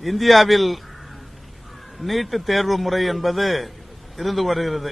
இந்தியாவில் நீட் தேர்வு முறை என்பது இருந்து வருகிறது.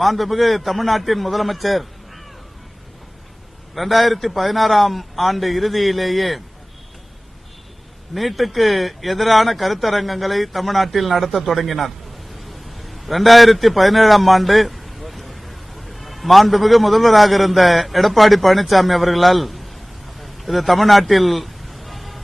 மாண்புமிகு தமிழ்நாட்டின் முதலமைச்சர் இரண்டாயிரத்தி பதினாறாம் ஆண்டு இறுதியிலேயே நீட்டுக்கு எதிரான கருத்தரங்கங்களை தமிழ்நாட்டில் நடத்த தொடங்கினார். இரண்டாயிரத்தி பதினேழாம் ஆண்டு மாண்புமிகு முதல்வராக இருந்த எடப்பாடி பழனிசாமி அவர்களால் இது தமிழ்நாட்டில்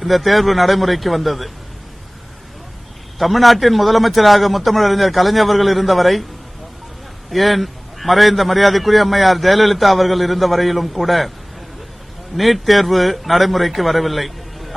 இந்த தேர்வு நடைமுறைக்கு வந்தது. தமிழ்நாட்டின் முதலமைச்சராக முத்தமிழறிஞர் கலைஞர் அவர்கள் இருந்தவரை ஏன் மறைந்த மரியாதைக்குரிய அம்மையார் ஜெயலலிதா அவர்கள் இருந்த வரையிலும் கூட நீட் தேர்வு நடைமுறைக்கு வரவில்லை.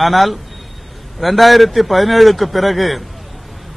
ஆனால் இரண்டாயிரத்தி பதினேழுக்கு பிறகு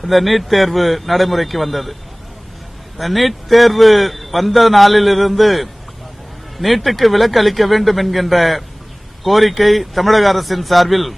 இந்த நீட் தேர்வு நடைமுறைக்கு வந்தது. இந்த நீட் தேர்வு வந்த நாளிலிருந்து நீட்டுக்கு விலக்கு அளிக்க வேண்டும் என்கின்ற கோரிக்கை தமிழக அரசின் சார்பில்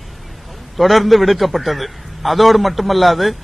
தொடர்ந்து விடுக்கப்பட்டது. அதோடு மட்டுமல்லாது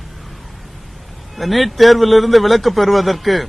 நீட் தேர்விலிருந்து விலக்கு பெறுவதற்கு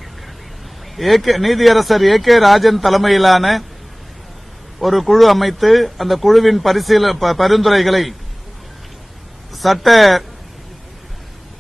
ஏகே நீதியரசர் ஏ கே ராஜன் தலைமையிலான ஒரு குழு அமைத்து அந்த குழுவின் பரிசீல ப- பரிந்துரைகளை சட்ட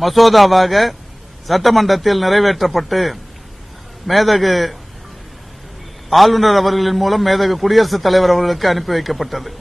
மசோதாவாக சட்டமன்றத்தில் நிறைவேற்றப்பட்டு மேதகு ஆளுநர் அவர்களின் மூலம் மேதகு குடியரசுத் தலைவர் அவர்களுக்கு அனுப்பி வைக்கப்பட்டது.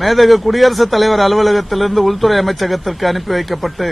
மேதகு குடியரசுத் தலைவர் அலுவலகத்திலிருந்து உள்துறை அமைச்சகத்திற்கு அனுப்பி வைக்கப்பட்டு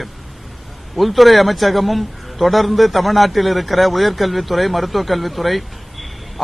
உள்துறை அமைச்சகமும் தொடர்ந்து தமிழ்நாட்டில் இருக்கிற உயர்கல்வித்துறை மருத்துவக் கல்வித்துறை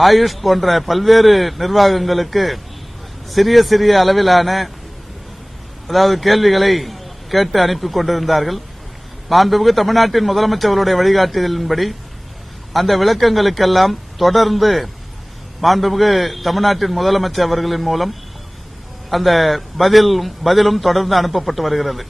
ஆயுஷ் போன்ற பல்வேறு நிர்வாகங்களுக்கு சிறிய சிறிய அளவிலான அதாவது கேள்விகளை கேட்டு அனுப்பி கொண்டிருந்தார்கள். மாண்புமிகு தமிழ்நாட்டின் முதலமைச்சர்களுடைய வழிகாட்டுதலின்படி அந்த விளக்கங்களுக்கெல்லாம் தொடர்ந்து மாண்புமிகு தமிழ்நாட்டின் முதலமைச்சர் அவர்களின் மூலம் அந்த பதில் பதிலும் தொடர்ந்து அனுப்பப்பட்டு வருகிறது.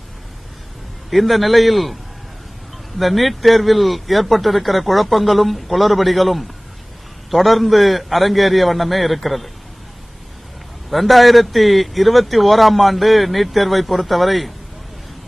இந்த நிலையில் இந்த நீட் தேர்வில் ஏற்பட்டிருக்கிற குழப்பங்களும் குளறுபடிகளும் தொடர்ந்து அரங்கேறிய வண்ணமே இருக்கிறது. இரண்டாயிரத்தி இருபத்தி ஓராம் ஆண்டு நீட் தேர்வை பொறுத்தவரை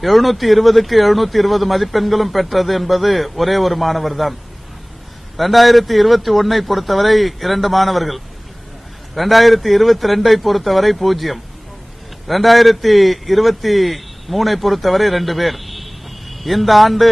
எழுநூத்தி இருபதுக்கு எழுநூத்தி இருபது மதிப்பெண்களும் பெற்றது என்பது ஒரே ஒரு மாணவர் தான் இரண்டாயிரத்தி இருபத்தி ஒன்னை பொறுத்தவரை இரண்டு மாணவர்கள். இரண்டாயிரத்தி இருபத்தி ரெண்டை பொறுத்தவரை பூஜ்ஜியம். ரெண்டாயிரத்தி இருபத்தி மூனை பொறுத்தவரை ரெண்டு பேர். இந்த ஆண்டு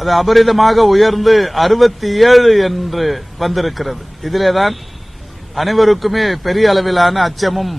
அது அபரிதமாக உயர்ந்து அறுபத்தி ஏழு என்று வந்திருக்கிறது. இதிலேதான் அனைவருக்குமே பெரிய அளவிலான அச்சமும்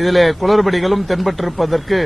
இதிலே குளறுபடிகளும் தென்பட்டிருப்பதற்கு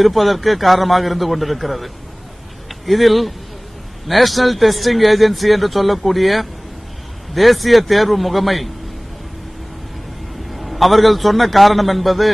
இருப்பதற்கு காரணமாக இருந்து கொண்டிருக்கிறது. இதில் நேஷனல் டெஸ்டிங் ஏஜென்சி என்று சொல்லக்கூடிய தேசிய தேர்வு முகமை அவர்கள் சொன்ன காரணம் என்பது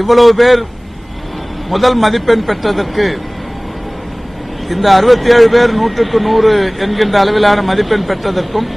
இவ்வளவு பேர் முதல் மதிப்பெண் பெற்றதற்கு இந்த 67 பேர் நூற்றுக்கு நூறு என்கின்ற அளவிலான மதிப்பெண் பெற்றதற்கும்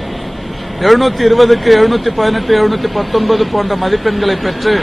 எழுநூத்தி இருபதுக்கு எழுநூத்தி பதினெட்டு எழுநூத்தி பத்தொன்பது போன்ற மதிப்பெண்களை பெற்று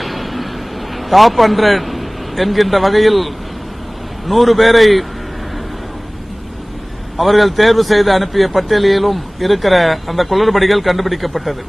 டாப் ஹண்ட்ரட் என்கின்ற வகையில் நூறு பேரை அவர்கள் தேர்வு செய்து அனுப்பிய பட்டியலிலும் இருக்கிற அந்த குளறுபடிகள் கண்டுபிடிக்கப்பட்டது.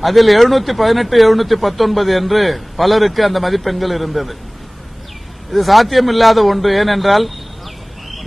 அதில் எழுநூத்தி பதினெட்டு எழுநூத்தி பத்தொன்பது என்று பலருக்கு அந்த மதிப்பெண்கள் இருந்தது. இது சாத்தியமில்லாத ஒன்று. ஏனென்றால்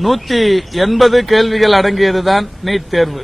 நூத்தி எண்பது கேள்விகள் அடங்கியதுதான் நீட் தேர்வு.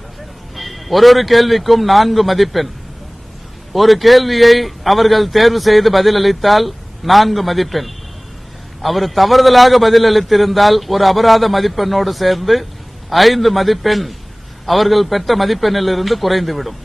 ஒரு ஒரு கேள்விக்கும் நான்கு மதிப்பெண். ஒரு கேள்வியை அவர்கள் தேர்வு செய்து பதிலளித்தால் நான்கு மதிப்பெண். அவர் தவறுதலாக பதிலளித்திருந்தால் ஒரு அபராத மதிப்பெண்ணோடு சேர்ந்து ஐந்து மதிப்பெண் அவர்கள் பெற்ற மதிப்பெண்ணிலிருந்து குறைந்துவிடும்.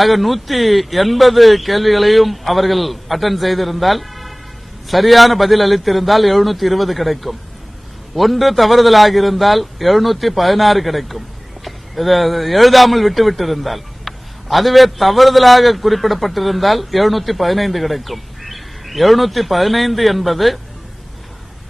ஆக நூத்தி எண்பது கேள்விகளையும் அவர்கள் அட்டன் செய்திருந்தால் சரியான பதில் அளித்திருந்தால் எழுநூத்தி இருபது கிடைக்கும். ஒன்று தவறுதலாக இருந்தால் எழுநூத்தி பதினாறு கிடைக்கும். இது எழுதாமல் விட்டுவிட்டிருந்தால் அதுவே தவறுதலாக குறிப்பிடப்பட்டிருந்தால் எழுநூத்தி பதினைந்து கிடைக்கும். எழுநூத்தி பதினைந்து என்பது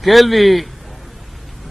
கேள்வி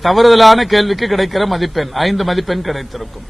தவறுதலான கேள்விக்கு கிடைக்கிற மதிப்பெண் ஐந்து மதிப்பெண் கிடைத்திருக்கும்.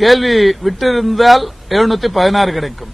கேள்வி விட்டிருந்தால் எழுநூத்தி பதினாறு கிடைக்கும்.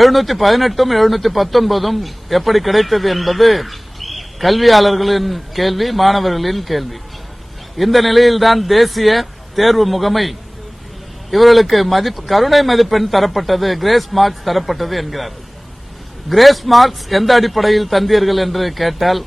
எழுநூத்தி பதினெட்டும் எழுநூத்தி பத்தொன்பதும் எப்படி கிடைத்தது என்பது கல்வியாளர்களின் கேள்வி மாணவர்களின் கேள்வி. இந்த நிலையில்தான் தேசிய தேர்வு முகமை இவர்களுக்கு மதிப்பு கருணை மதிப்பெண் தரப்பட்டது கிரேஸ் மார்க்ஸ் தரப்பட்டது என்கிறார். கிரேஸ் மார்க்ஸ் எந்த அடிப்படையில் தந்தீர்கள் என்று கேட்டால்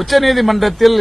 உச்சநீதிமன்றத்தில்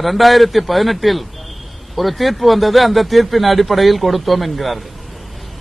இரண்டாயிரத்தி பதினெட்டில் ஒரு தீர்ப்பு வந்தது அந்த தீர்ப்பின் அடிப்படையில் கொடுத்தோம் என்கிறார்கள்.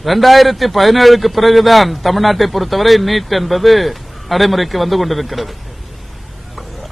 இரண்டாயிரத்தி பதினேழுக்கு பிறகுதான் தமிழ்நாட்டை பொறுத்தவரை நீட் என்பது நடைமுறைக்கு வந்து கொண்டிருக்கிறது.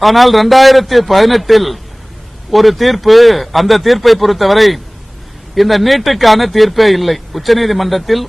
ஆனால் ரெண்டாயிரத்தி பதினெட்டில் ஒரு தீர்ப்பு அந்த தீர்ப்பை பொறுத்தவரை இந்த நீட்டுக்கான தீர்ப்பே இல்லை. உச்சநீதிமன்றத்தில்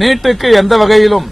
நீட்டுக்கு எந்த வகையிலும்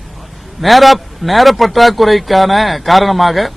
நேர நேர பற்றாக்குறைக்கான காரணமாக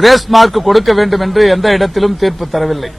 கிரேஸ் மார்க் கொடுக்க வேண்டும் என்று எந்த இடத்திலும் தீர்ப்பு தரவில்லை.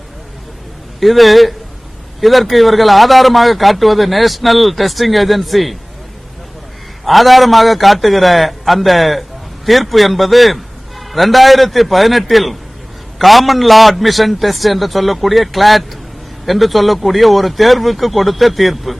இது இதற்கு இவர்கள் ஆதாரமாக காட்டுவது நேஷனல் டெஸ்டிங் ஏஜென்சி. ஆதாரமாக காட்டுகிற அந்த தீர்ப்பு என்பது ரெண்டாயிரத்தி பதினெட்டில் காமன் லா அட்மிஷன் டெஸ்ட் என்று சொல்லக்கூடிய கிளாட் என்று சொல்லக்கூடிய ஒரு தேர்வுக்கு கொடுத்த தீர்ப்பு.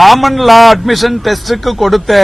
காமன் லா அட்மிஷன் டெஸ்டுக்கு கொடுத்த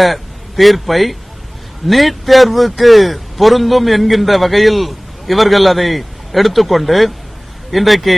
தீர்ப்பை நீட் தேர்வுக்கு பொருந்தும் என்கின்ற வகையில் இவர்கள் அதை எடுத்துக்கொண்டு இன்றைக்கு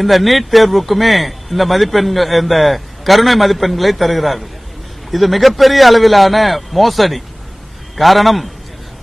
இந்த நீட் தேர்வுக்குமே இந்த மதிப்பெண்கள் இந்த கருணை மதிப்பெண்களை தருகிறார்கள். இது மிகப்பெரிய அளவிலான மோசடி. காரணம்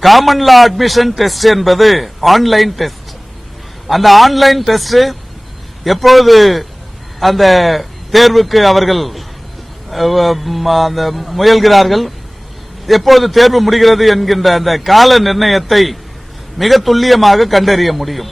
காமன் லா அட்மிஷன் டெஸ்ட் என்பது ஆன்லைன் டெஸ்ட் அந்த ஆன்லைன் டெஸ்ட் எப்பொழுது அந்த தேர்வுக்கு அவர்கள் அந்த முயல்கிறார்கள் எப்போது தேர்வு முடிகிறது என்கின்ற அந்த கால நிர்ணயத்தை மிக துல்லியமாக கண்டறிய முடியும்.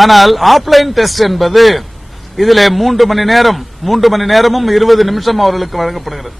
ஆனால் ஆப்லைன் டெஸ்ட் என்பது இதிலே மூன்று மணி நேரம் மூன்று மணி நேரமும் இருபது நிமிஷம் அவர்களுக்கு வழங்கப்படுகிறது.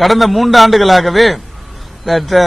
கடந்த மூன்று ஆண்டுகளாகவே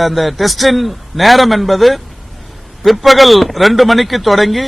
அந்த டெஸ்டின் நேரம் என்பது பிற்பகல் ரெண்டு மணிக்கு தொடங்கி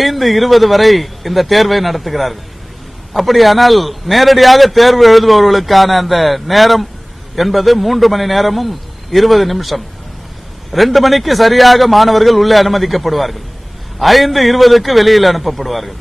ஐந்து இருபது வரை இந்த தேர்வை நடத்துகிறார்கள். அப்படியானால் நேரடியாக தேர்வு எழுதுபவர்களுக்கான அந்த நேரம் என்பது மூன்று மணி நேரமும் இருபது நிமிஷம். ரெண்டு மணிக்கு சரியாக மாணவர்கள் உள்ளே அனுமதிக்கப்படுவார்கள். ஐந்து இருபதுக்கு வெளியில் அனுப்பப்படுவார்கள்.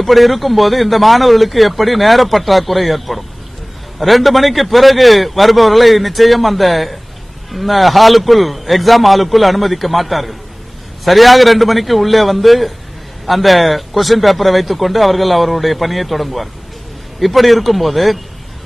இப்படி இருக்கும்போது இந்த மாணவர்களுக்கு எப்படி நேர பற்றாக்குறை ஏற்படும்? ரெண்டு மணிக்கு பிறகு வருபவர்களை நிச்சயம் அந்த ஹாலுக்குள் எக்ஸாம் ஹாலுக்குள் அனுமதிக்க மாட்டார்கள். சரியாக ரெண்டு மணிக்கு உள்ளே வந்து அந்த கொஸ்டின் பேப்பரை வைத்துக்கொண்டு அவர்கள் அவருடைய பணியை தொடங்குவார்கள். இப்படி இருக்கும்போது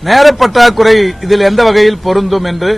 நேர பற்றாக்குறை இதில் எந்த வகையில் பொருந்தும் என்று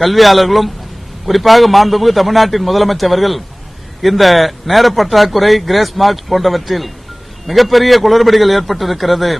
கல்வியாளர்களும் குறிப்பாக மாண்புமிகு தமிழ்நாட்டின் முதலமைச்சர்கள் இந்த நேர பற்றாக்குறை கிரேஸ் மார்க்ஸ் போன்றவற்றில் மிகப்பெரிய குளறுபடிகள் ஏற்பட்டிருக்கிறது.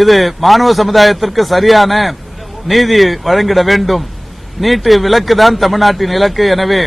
இது மாணவ சமுதாயத்திற்கு சரியான நீதி வழங்கிட வேண்டும். நீட்டு விலக்குதான் தமிழ்நாட்டின் இலக்கு. எனவே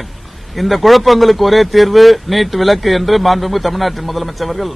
இந்த குழப்பங்களுக்கு ஒரே தீர்வு நீட் விலக்கு என்று மாண்புமிகு தமிழ்நாட்டின் முதலமைச்சர்கள்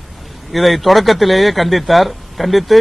இதை தொடக்கத்திலேயே கண்டித்தார். கண்டித்து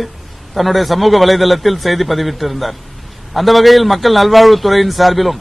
தன்னுடைய சமூக வலைதளத்தில் செய்தி பதிவிட்டிருந்தார். அந்த வகையில் மக்கள் நல்வாழ்வுத்துறையின் சார்பிலும்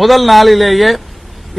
முதல் நாளிலேயே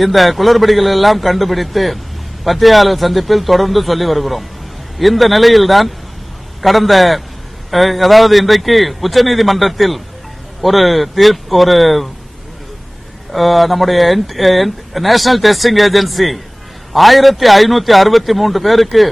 இந்த குளறுபடிகள் எல்லாம் கண்டுபிடித்து பத்திரிகையாளர் சந்திப்பில் தொடர்ந்து சொல்லி வருகிறோம். இந்த நிலையில்தான் கடந்த அதாவது இன்றைக்கு உச்சநீதிமன்றத்தில் ஒரு தீர்ப்பு ஒரு நம்முடைய நேஷனல் டெஸ்டிங் ஏஜென்சி ஆயிரத்தி ஐநூத்தி அறுபத்தி மூன்று பேருக்கு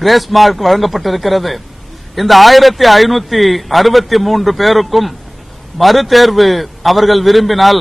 கிரேஸ் மார்க் வழங்கப்பட்டிருக்கிறது. இந்த ஆயிரத்தி ஐநூத்தி அறுபத்தி மூன்று பேருக்கும் மறுதேர்வு அவர்கள் விரும்பினால்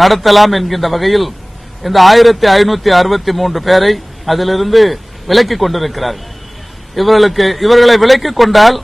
நடத்தலாம் என்கின்ற வகையில் இந்த ஆயிரத்தி ஐநூத்தி அறுபத்தி மூன்று பேரை அதிலிருந்து விலக்கிக் கொண்டிருக்கிறார்கள் இவர்களுக்கு இவர்களை விலக்கிக் கொண்டால்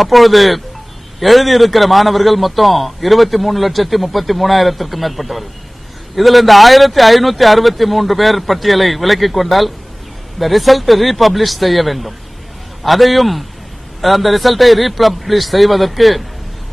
அப்பொழுது எழுதியிருக்கிற மாணவர்கள் மொத்தம் இருபத்தி மூணு லட்சத்தி முப்பத்தி மூணாயிரத்திற்கும் மேற்பட்டவர்கள். இதில் இந்த ஆயிரத்தி ஐநூத்தி அறுபத்தி மூன்று பேர் பட்டியலை விலக்கிக் கொண்டால் இந்த ரிசல்ட் ரீபப்ளிஷ் செய்ய வேண்டும். அதையும் அந்த ரிசல்ட்டை ரீபப்ளிஷ் செய்வதற்கு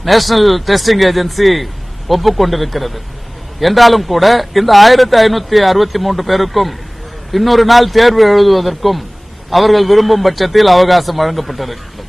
நேஷனல் டெஸ்டிங் ஏஜென்சி ஒப்புக்கொண்டிருக்கிறது. என்றாலும் கூட இந்த ஆயிரத்தி ஐநூத்தி அறுபத்தி மூன்று பேருக்கும் இன்னொரு நாள் தேர்வு எழுதுவதற்கும் அவர்கள் விரும்பும் பட்சத்தில் அவகாசம் வழங்கப்பட்டிருக்கிறது.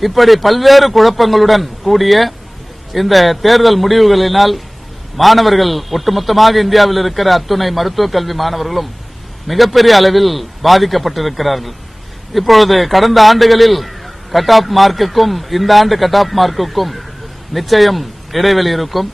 இப்படி பல்வேறு குழப்பங்களுடன் கூடிய இந்த தேர்தல் முடிவுகளினால் மாணவர்கள் ஒட்டுமொத்தமாக இந்தியாவில் இருக்கிற அத்துணை மருத்துவக் கல்வி மாணவர்களும் மிகப்பெரிய அளவில் பாதிக்கப்பட்டிருக்கிறார்கள். இப்பொழுது கடந்த ஆண்டுகளில் கட் ஆஃப் மார்க்குக்கும் இந்த ஆண்டு கட் ஆஃப் மார்க்குக்கும் நிச்சயம் இடைவெளி இருக்கும்.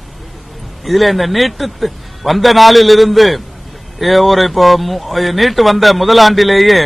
இதுல இந்த நீட்டு த- வந்த நாளிலிருந்து இருந்து ஒரு இப்போ மு- நீட்டு வந்த முதலாண்டிலேயே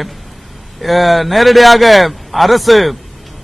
நேரடியாக அரசு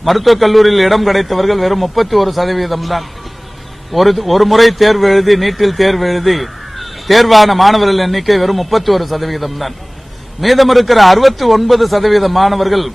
மருத்துவக் கல்லூரியில் இடம் கிடைத்தவர்கள் வெறும் முப்பத்தி ஒரு சதவீதம் தான். ஒரு ஒரு முறை தேர்வு எழுதி நீட்டில் தேர்வு எழுதி தேர்வான மாணவர்கள் எண்ணிக்கை வெறும் முப்பத்தி ஒரு சதவீதம் தான். மீதம் இருக்கிற அறுபத்தி ஒன்பது சதவீத மாணவர்கள்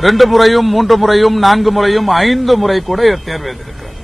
ரெண்டு முறையும் மூன்று முறையும் நான்கு முறையும் ஐந்து முறை கூட தேர்வு எழுதியிருக்கிறார்.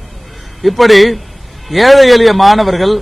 இப்படி ஏழை எளிய மாணவர்கள்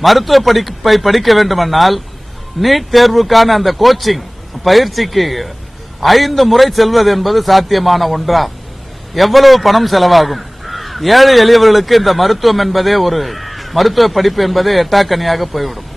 மருத்துவ படிப்பை படிக்க வேண்டுமென்றால் நீட் தேர்வுக்கான அந்த கோச்சிங் பயிற்சிக்கு ஐந்து முறை செல்வது என்பது சாத்தியமான ஒன்றா? எவ்வளவு பணம் செலவாகும்? ஏழை எளியவர்களுக்கு இந்த மருத்துவம் என்பதே ஒரு மருத்துவ படிப்பு என்பதே எட்டாக்கனியாக போய்விடும்.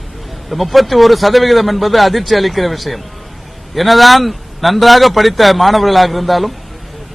இந்த முப்பத்தி ஒரு சதவிகிதம் என்பது அதிர்ச்சி அளிக்கிற விஷயம். என்னதான் நன்றாக படித்த மாணவர்களாக இருந்தாலும்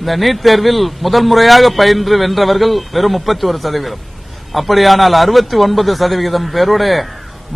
இந்த நீட் தேர்வில் முதல் முறையாக பயின்று வென்றவர்கள் வெறும் முப்பத்தி ஒரு சதவீதம் அப்படியானால் அறுபத்தி ஒன்பது சதவிகிதம் பேருடைய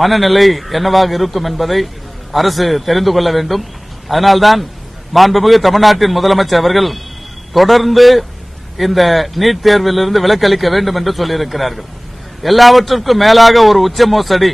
மனநிலை என்னவாக இருக்கும் என்பதை அரசு தெரிந்து கொள்ள வேண்டும். அதனால்தான் மாண்புமிகு தமிழ்நாட்டின் முதலமைச்சர் அவர்கள் தொடர்ந்து இந்த நீட் தேர்விலிருந்து விலக்களிக்க வேண்டும் என்று சொல்லியிருக்கிறார்கள். எல்லாவற்றிற்கும் மேலாக ஒரு உச்ச மோசடி.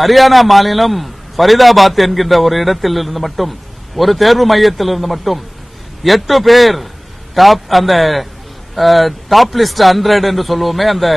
ஹரியானா மாநிலம் ஃபரிதாபாத் என்கின்ற ஒரு இடத்தில் இருந்து மட்டும் ஒரு தேர்வு மையத்தில் இருந்து மட்டும் எட்டு பேர் டாப் அந்த டாப் லிஸ்ட் ஹண்ட்ரட் என்று சொல்லுவோமே அந்த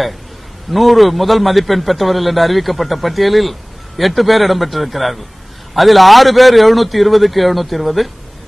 நூறு முதல் மதிப்பெண் பெற்றவர்கள் என்று அறிவிக்கப்பட்ட பட்டியலில் எட்டு பேர் இடம்பெற்றிருக்கிறார்கள். அதில் ஆறு பேர் எழுநூத்தி இருபதுக்கு எழுநூத்தி இருபது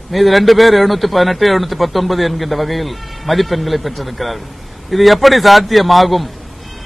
மீது ரெண்டு பேர் எழுநூத்தி பதினெட்டு எழுநூத்தி பத்தொன்பது என்கின்ற வகையில் மதிப்பெண்களை பெற்றிருக்கிறார்கள். இது எப்படி சாத்தியமாகும்?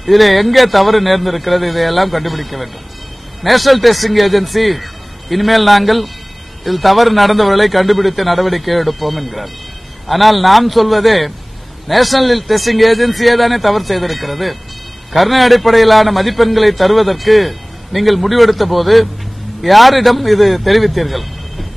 இதில் எங்கே தவறு நேர்ந்திருக்கிறது? இதையெல்லாம் கண்டுபிடிக்க வேண்டும். நேஷனல் டெஸ்டிங் ஏஜென்சி இனிமேல் நாங்கள் இதில் தவறு நடந்தவர்களை கண்டுபிடித்து நடவடிக்கை எடுப்போம் என்கிறார். ஆனால் நாம் சொல்வதே நேஷனல் டெஸ்டிங் ஏஜென்சியே தானே தவறு செய்திருக்கிறது. கருணை அடிப்படையிலான மதிப்பெண்களை தருவதற்கு நீங்கள் முடிவெடுத்த போது யாரிடம் இது தெரிவித்தீர்கள்?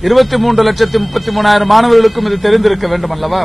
இருபத்தி மூன்று லட்சத்தி முப்பத்தி மூணாயிரம் மாணவர்களுக்கும் இது தெரிந்திருக்க வேண்டும் அல்லவா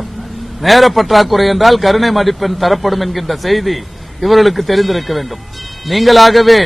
நேர பற்றாக்குறை என்றால் கருணை மதிப்பெண் தரப்படும் என்கின்ற செய்தி இவர்களுக்கு தெரிந்திருக்க வேண்டும். நீங்களாகவே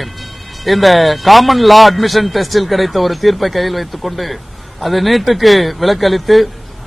இந்த காமன் லா அட்மிஷன் டெஸ்டில் கிடைத்த ஒரு தீர்ப்பை கையில் வைத்துக் கொண்டு அது நீட்டுக்கு விலக்களித்து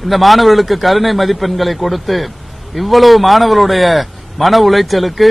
இந்த மாணவர்களுக்கு கருணை மதிப்பெண்களை கொடுத்து இவ்வளவு மாணவர்களுடைய மன உளைச்சலுக்கு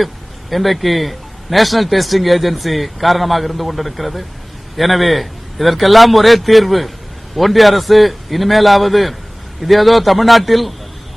இன்றைக்கு நேஷனல் டெஸ்டிங் ஏஜென்சி காரணமாக இருந்து கொண்டிருக்கிறது. எனவே இதற்கெல்லாம் ஒரே தீர்வு. ஒன்றிய அரசு இனிமேலாவது இது ஏதோ தமிழ்நாட்டில்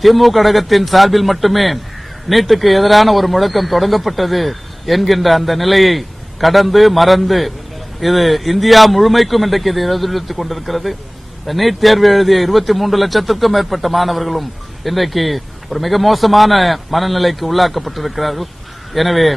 திமுக கழகத்தின் சார்பில் மட்டுமே நீட்டுக்கு எதிரான ஒரு முழக்கம் தொடங்கப்பட்டது என்கின்ற அந்த நிலையை கடந்து மறந்து இது இந்தியா முழுமைக்கும் இன்றைக்கு இது எதிரொலித்துக் கொண்டிருக்கிறது. இந்த நீட் தேர்வு எழுதிய இருபத்தி மூன்று லட்சத்திற்கும் மேற்பட்ட மாணவர்களும் இன்றைக்கு ஒரு மிக மோசமான மனநிலைக்கு உள்ளாக்கப்பட்டிருக்கிறார்கள். எனவே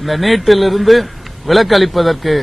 இந்த நீட்டிலிருந்து விலக்கு அளிப்பதற்கு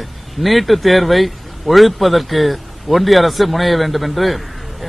நீட்டு தேர்வை ஒழிப்பதற்கு ஒன்றிய அரசு முனைய வேண்டும் என்று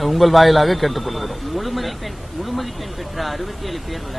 உங்கள் வாயிலாக கேட்டுக்கொள்கிறோம். முழு மதிப்பெண் முழு மதிப்பெண் பெற்ற அறுபத்தி ஏழு பேர்ல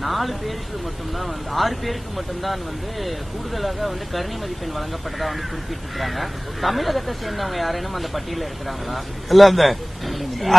நாலு பேருக்கு மட்டும்தான் வந்து ஆறு பேருக்கு மட்டும்தான் வந்து கூடுதலாக வந்து கருணை மதிப்பெண் வழங்கப்பட்டதா வந்து குறிப்பிட்டிருக்கிறாங்க. தமிழகத்தை சேர்ந்தவங்க யாரேனும் அந்த பட்டியலில் இருக்கிறாங்களா? இல்ல அந்த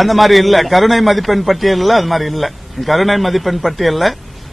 அந்த மாதிரி இல்ல. கருணை மதிப்பெண் பட்டியல்ல அது மாதிரி இல்ல. கருணை மதிப்பெண் பட்டியல்ல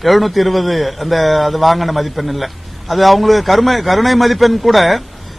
எழுநூத்தி இருபது அந்த அது வாங்கின மதிப்பெண் இல்ல. அது அவங்களுக்கு கருமை கருணை மதிப்பெண் கூட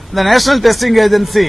இந்த நேஷனல் டெஸ்டிங் ஏஜென்சி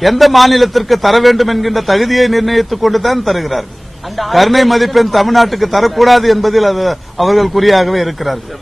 எந்த மாநிலத்திற்கு தர வேண்டும் என்கின்ற தகுதியை நிர்ணயித்துக் கொண்டுதான் தருகிறார்கள். கருணை மதிப்பெண் தமிழ்நாட்டுக்கு தரக்கூடாது என்பதில் அது அவர்கள் குறியாகவே இருக்கிறார்கள்.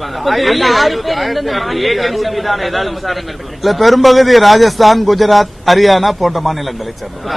பெரும்பகுதி ராஜஸ்தான் குஜராத் ஹரியானா போன்ற மாநிலங்களைச் சேர்ந்தவர்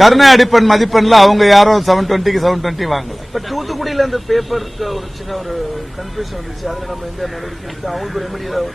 கருணை அடிப்பெண் மதிப்பெண்ல அவங்க யாரும் செவன் டுவெண்ட்டிக்கு செவன் டுவெண்ட்டி வாங்கல. இப்ப தூத்துக்குடியில அந்த பேப்பருக்கு ஒரு சின்ன ஒரு கன்ஃபியூஷன் வந்துச்சு. அதுல நம்ம எந்த நடவடிக்கை அவங்களுக்கு ரெமெடி ஏதாவது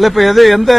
இல்ல இப்ப எது எந்த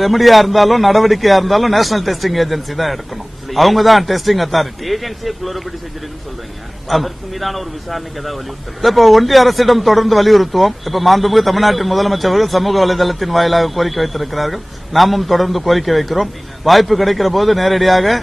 ரெமடியா இருந்தாலும் நடவடிக்கையா இருந்தாலும் நேஷனல் டெஸ்டிங் ஏஜென்சி தான் எடுக்கணும். அவங்க தான் டெஸ்டிங் அத்தாரிட்டி ஏஜென்சியை குளறுபடி செஞ்சிருக்குன்னு சொல்றீங்க. அதற்கு மீதான ஒரு விசாரணைக்கு ஏதாவது வலியுறுத்தல் இல்ல இப்ப ஒன்றிய அரசிடம் தொடர்ந்து வலியுறுத்துவோம். இப்ப மாண்புமிகு தமிழ்நாட்டின் முதலமைச்சர் அவர்கள் சமூக வலைதளத்தின் வாயிலாக கோரிக்கை வைத்திருக்கிறார்கள். நாமும் தொடர்ந்து கோரிக்கை வைக்கிறோம். வாய்ப்பு கிடைக்கிற போது நேரடியாக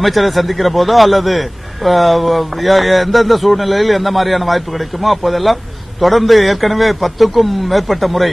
அமைச்சரை சந்திக்கிற போதோ அல்லது எந்தெந்த சூழ்நிலையில் எந்த மாதிரியான வாய்ப்பு கிடைக்குமோ அப்போதெல்லாம் தொடர்ந்து ஏற்கனவே பத்துக்கும் மேற்பட்ட முறை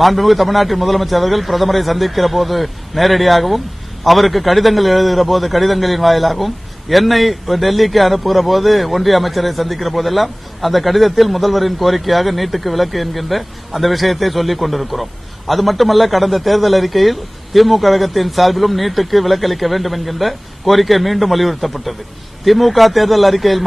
மாண்புமிகு தமிழ்நாட்டின் முதலமைச்சர் அவர்கள் பிரதமரை சந்திக்கிற போது நேரடியாகவும் அவருக்கு கடிதங்கள் எழுதுகிற போது கடிதங்களின் வாயிலாகவும் என்னை டெல்லிக்கு அனுப்புகிற போது ஒன்றிய அமைச்சரை சந்திக்கிற போதெல்லாம் அந்த கடிதத்தில் முதல்வரின் கோரிக்கையாக நீட்டுக்கு விலக்கு என்கின்ற அந்த விஷயத்தை சொல்லிக் கொண்டிருக்கிறோம். அது மட்டுமல்ல கடந்த தேர்தல் அறிக்கையில் திமுக கழகத்தின் சார்பிலும் நீட்டுக்கு விலக்களிக்க வேண்டும் என்கின்ற கோரிக்கை மீண்டும் வலியுறுத்தப்பட்டது. திமுக தேர்தல் அறிக்கையில்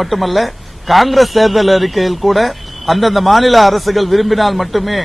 மட்டுமல்ல காங்கிரஸ் தேர்தல் அறிக்கையில் கூட அந்தந்த மாநில அரசுகள் விரும்பினால் மட்டுமே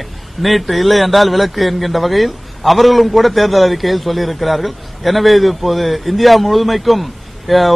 நீட் இல்லை என்றால் விலக்கு என்கின்ற வகையில் அவர்களும் கூட தேர்தல் அறிக்கையில் சொல்லியிருக்கிறார்கள். எனவே இது இப்போது இந்தியா முழுமைக்கும்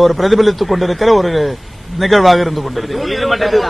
ஒரு பிரதிபலித்துக் கொண்டிருக்கிற ஒரு நிகழ்வாக இருந்து கொண்டிருக்கு நீதிமன்றத்துக்கு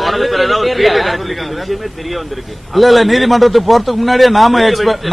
இல்ல இல்ல நீதிமன்றத்துக்கு போறதுக்கு முன்னாடியே நாம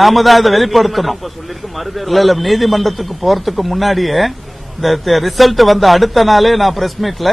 நாம தான் இதை வெளிப்படுத்தணும். இல்ல இல்ல நீதிமன்றத்துக்கு போறதுக்கு முன்னாடியே இந்த ரிசல்ட் வந்த அடுத்த நாளே நான் பிரஸ் மீட்ல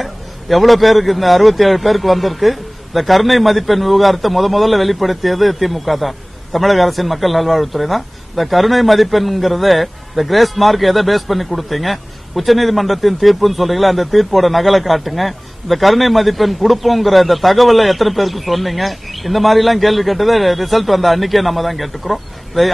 எவ்வளவு பேருக்கு இந்த அறுபத்தி ஏழு பேருக்கு வந்திருக்கு. இந்த கருணை மதிப்பெண் விவகாரத்தை முத முதல்ல வெளிப்படுத்தியது திமுக தான். தமிழக அரசின் மக்கள் நல்வாழ்வுத்துறை தான். இந்த கருணை மதிப்பெண்ங்கிறத இந்த கிரேஸ் மார்க் எதை பேஸ் பண்ணி கொடுத்தீங்க? உச்சநீதிமன்றத்தின் தீர்ப்புன்னு சொல்றீங்களா? அந்த தீர்ப்போட நகலை காட்டுங்க. இந்த கருணை மதிப்பெண் கொடுப்போங்கிற இந்த தகவலை எத்தனை பேருக்கு சொன்னீங்க? இந்த மாதிரி எல்லாம் கேள்வி கேட்டதை ரிசல்ட் வந்த அன்னைக்கே நம்ம தான் கேட்டுக்கிறோம்.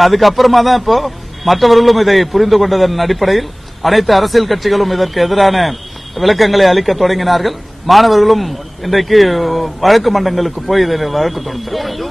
அதுக்கப்புறமா தான் இப்போ மற்றவர்களும் இதை புரிந்து கொண்டதன் அடிப்படையில் அனைத்து அரசியல் கட்சிகளும் இதற்கு எதிரான விளக்கங்களை அளிக்க தொடங்கினார்கள். மாணவர்களும் இன்றைக்கு வழக்கு மண்டங்களுக்கு போய் இதை வழக்கு தொடுத்திருக்கிறார்கள்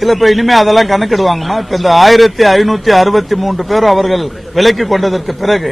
இல்ல இப்ப இனிமே அதெல்லாம் கணக்கிடுவாங்கம்மா. இப்ப இந்த ஆயிரத்தி ஐநூத்தி அறுபத்தி மூன்று பேரும் அவர்கள் விலைக்கு கொண்டதற்கு பிறகு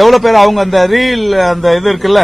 எவ்வளவு பேர் அவங்க அந்த ரீல் அந்த இது இருக்குல்ல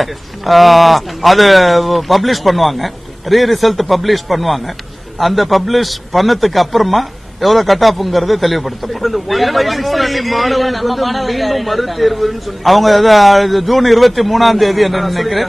அது பப்ளிஷ் பண்ணுவாங்க. ரீ ரிசல்ட் பப்ளிஷ் பண்ணுவாங்க. அந்த பப்ளிஷ் பண்ணதுக்கு அப்புறமா எவ்வளவு கட் ஆஃப்ங்கிறது தெளிவுபடுத்தப்படும் அவங்க அது ஜூன் இருபத்தி மூணாம் தேதி என்று நினைக்கிறேன்.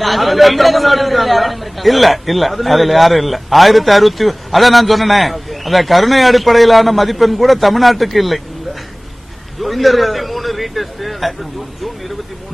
இல்ல இல்ல அதுல யாரும் இல்ல. ஆயிரத்தி அறுபத்தி அதான் நான் சொன்னேனே. அந்த கருணை அடிப்படையிலான மதிப்பெண் கூட தமிழ்நாட்டுக்கு இல்லை.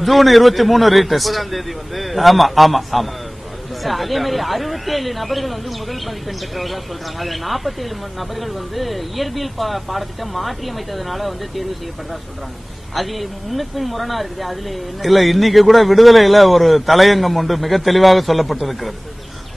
ஜூன் இருபத்தி மூணு ரீடெஸ்ட் முப்பதாம் தேதி வந்து ஆமா ஆமா ஆமா. அதே மாதிரி அறுபத்தி ஏழு நபர்கள் வந்து முதல் மதிப்பெண் பெற்றவர்களா சொல்றாங்க. அதுல நாற்பத்தி ஏழு நபர்கள் வந்து இயற்பியல் பா- பாடத்திட்டம் மாற்றி அமைத்ததுனால வந்து தேர்வு செய்யப்பட்டதா சொல்றாங்க. அது முன்னுக்கு பின் முரணா இருக்குது. அதுல என்ன இல்ல இன்னைக்கு கூட விடுதலையில ஒரு தலையங்கம் ஒன்று மிக தெளிவாக சொல்லப்பட்டிருக்கிறது.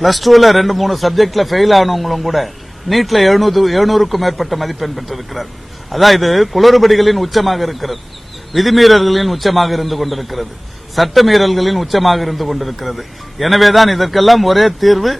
பிளஸ் டூல ரெண்டு மூணு சப்ஜெக்ட்ல ஃபெயில் ஆனவங்களும் கூட நீட்ல எழுநூறு எழுநூறுக்கும் மேற்பட்ட மதிப்பெண் பெற்றிருக்கிறார். அதான் இது குளறுபடிகளின் உச்சமாக இருக்கிறது. விதிமீறல்களின் உச்சமாக இருந்து கொண்டிருக்கிறது. சட்ட மீறல்களின் உச்சமாக இருந்து கொண்டிருக்கிறது. எனவேதான் இதற்கெல்லாம் ஒரே தீர்வு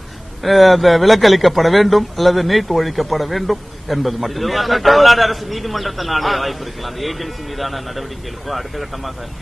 விலக்களிக்கப்பட வேண்டும் அல்லது நீட் ஒழிக்கப்பட வேண்டும் என்பது மட்டுமே.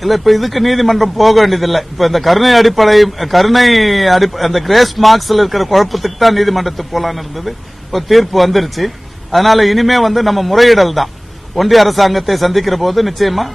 இல்ல இப்ப இதுக்கு நீதிமன்றம் போக வேண்டியதில்லை. இப்ப இந்த கருணை அடிப்படை கருணை அடிப்ப- அந்த கிரேஸ் மார்க்ஸ்ல இருக்கிற குழப்பத்துக்கு தான் நீதிமன்றத்துக்கு போலான்னு இருந்தது. இப்போ தீர்ப்பு வந்துருச்சு. அதனால இனிமே வந்து நம்ம முறையிடல் தான். ஒன்றிய அரசாங்கத்தை சந்திக்கிற போது நிச்சயமா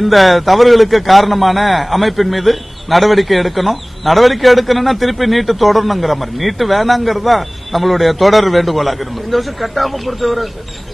இந்த தவறுகளுக்கு காரணமான அமைப்பின் மீது நடவடிக்கை எடுக்கணும். நடவடிக்கை எடுக்கணும்னா திருப்பி நீட்டு தொடரணுங்கிற மாதிரி. நீட்டு வேணாங்கிறது தான் நம்மளுடைய தொடர் வேண்டுகோளாக இருந்தது. இந்த வருஷம் கட்டாம பொறுத்தவரை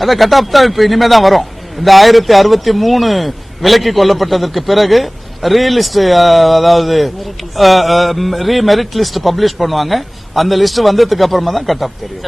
அதான் கட் ஆஃப் தான் இப்ப இனிமே தான் வரும். இந்த ஆயிரத்தி அறுபத்தி மூணு விலக்கி கொள்ளப்பட்டதற்கு பிறகு ரீ லிஸ்ட் அதாவது ரீ மெரிட் லிஸ்ட் பப்ளிஷ் பண்ணுவாங்க. அந்த லிஸ்ட் வந்ததுக்கு அப்புறமா தான் கட் ஆஃப் தெரியும்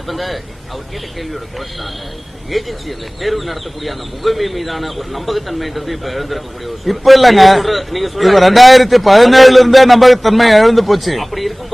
இப்ப இந்த அவர் கேட்ட கேள்வியோட கொஸ்டின் ஏஜென்சி தேர்வு நடத்தக்கூடிய அந்த முகமை மீதான ஒரு நம்பகத்தன்மைன்றது இப்ப எழுந்திருக்கக்கூடிய ஒரு. இப்ப இல்லங்க. இப்ப ரெண்டாயிரத்தி பதினேழுல இருந்தே நம்பகத்தன்மை இழந்து போச்சு.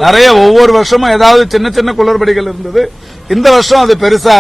நிறைய ஒவ்வொரு வருஷமும் ஏதாவது சின்ன சின்ன குளறுபடிகள் இருந்தது. இந்த வருஷம் அது பெருசா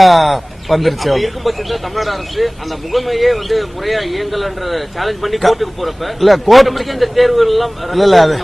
வந்துருச்சு. இருக்கும் பட்சத்துல தமிழ்நாடு அரசு அந்த முகமையே வந்து முறையா இயங்கலன்ற சேலஞ்ச் பண்ணி கோர்ட்டுக்கு போறப்ப இல்ல கோர்ட் இந்த தேர்வுகள் எல்லாம் இல்ல இல்ல அது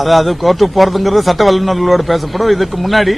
அதாவது கோர்ட்டுக்கு போறதுங்கிறது சட்ட வல்லுநர்களோடு பேசப்படும். இதுக்கு முன்னாடி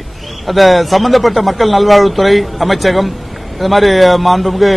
அந்த சம்பந்தப்பட்ட மக்கள் நல்வாழ்வுத்துறை அமைச்சகம் இது மாதிரி மாண்புமிகு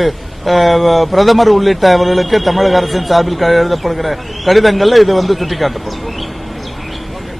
பிரதமர் உள்ளிட்டவர்களுக்கு தமிழக அரசின் சார்பில் க- எழுதப்படுகிற கடிதங்கள்ல இது வந்து சுட்டிக்காட்டப்படும்.